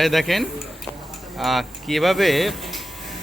এই দেখেন কীভাবে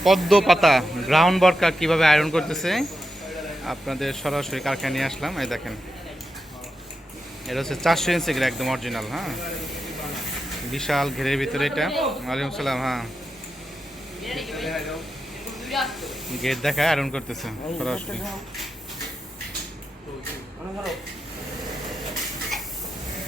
পদ্ম পাতা গ্রাউন্ড বরকা কীভাবে আয়রন করতেছে, আপনাদের সরাসরি কারখানায় নিয়ে আসলাম। এই দেখেন, এটা হচ্ছে চারশো ইঞ্চি একদম অরিজিনাল হ্যাঁ? বিশাল ঘেরের ভিতরে এটা। ওয়ালাইকুম সালাম হ্যাঁ। গেট দেখা আয়রন করতেছে, সরাসরি।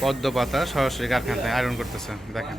পদ্ম পাতা সরাসরি কারখানায় আয়রন করতেছে, দেখেন।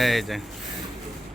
এই যে,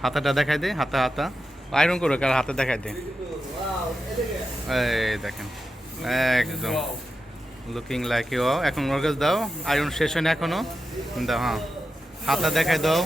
হাতাটা দেখাই দে, হাতা হাতা। আয়রন করো কার হাতে দেখাই দে। এই দেখেন, একদম। লুকিং লাইক ইউ এখন মরগেজ দাও, আয়রন শেষ হয়নি এখনও। দাও হ্যাঁ। হাতা দেখাই দাও,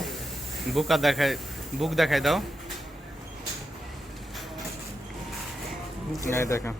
বুকা দেখাই, বুক দেখাই দাও। এই দেখো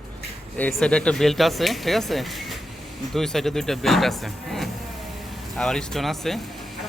এই সাইডে একটা বেল্ট আছে, ঠিক আছে? দুই সাইডে দুইটা বেল্ট আছে আবার স্টোন আছে।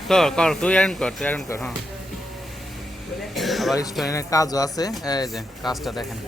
তো কর, তুই আয়রন কর, তুই আয়রন কর হ্যাঁ। আবার স্টোনের কাজও আছে, এই যে, কাজটা দেখেন।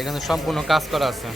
এখানে সম্পূর্ণ কাজ করা আছে।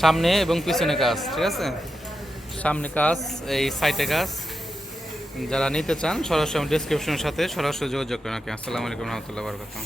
সামনে এবং পিছনে কাজ, ঠিক আছে? সামনে কাজ, এই সাইটে কাজ। যারা নিতে চান, সরাসরি ডিসক্রিপশনের সাথে সরাসরি যোগাযোগ করেন। আসসালামু আলাইকুম রহমতুল্লাহ বরকাতুহ।